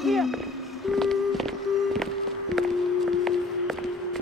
out here.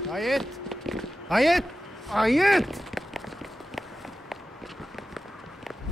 Ayet! Ayet! Ayet!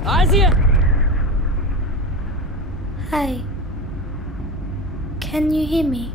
Azia! Hi. Can you hear me?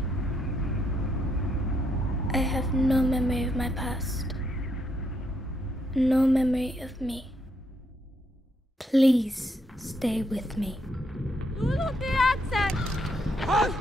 I have no memory of my past. No memory of me. Please stay with me. Do not the accent! Halt!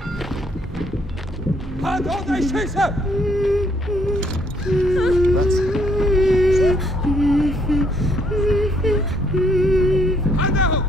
Halt und ich schieße! Was? Hand hoch!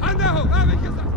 Hand hoch, hab ich gesagt!